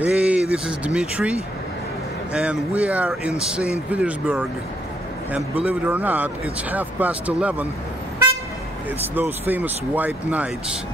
Hey, this is Dmitry, and we are in St. Petersburg. And believe it or not, it's half past 11. It's those famous white nights.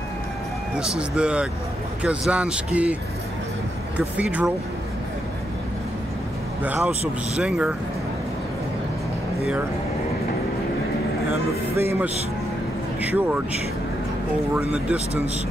This is the Kazansky Cathedral, the house of Zenger here, and the famous church over in the distance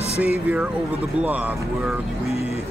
Savior over the Blood, where the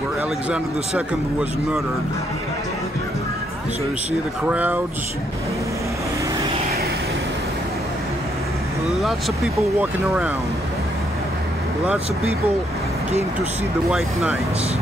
where Alexander II was murdered. So you see the crowds. Lots of people walking around. Lots of people came to see the White nights.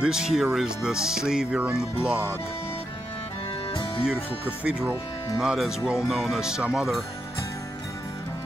This here is the Savior in the Blood. A beautiful cathedral, not as well known as some other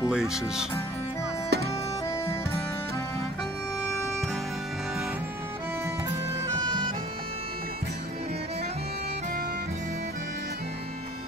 places.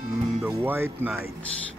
Mm, the White nights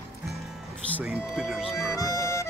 of St. Petersburg.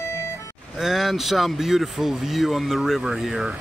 And some beautiful view on the river here.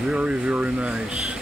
Very, very nice.